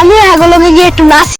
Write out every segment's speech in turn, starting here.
আমি এগুলোকে গিয়ে একটু নাচি?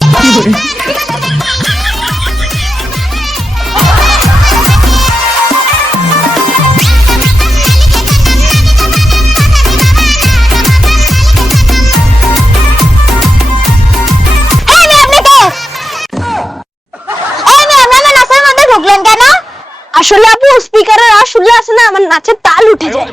আসলে আপু স্পিকারের আসলে না আমার নাচের তাল উঠে যায়।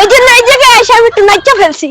এই জন্য এই জায়গায় আমি একটু নাচতে ফেলছি।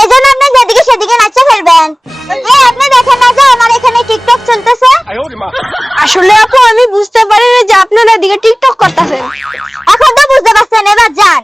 এই জন্য আপনি যেদিকে সেদিকে নাচতে ফেলবেন। এই আপনি দেখেন না যে আমার এখানে টিকটক চলতেছে? আসলে আপু আমি বুঝতে পারি না যে আপনারা এদিকে টিকটক করতেছেন। এখন তো বুঝতে পারছেন এবার যান।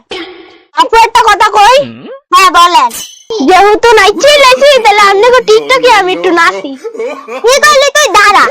আপু একটা কথা কই? হ্যাঁ বলেন। যেহেতু নাচছেই লাইছি তাহলে আপনাকে টিকটকে আমি একটু নাচি। কি করলি তুই? দাঁড়া।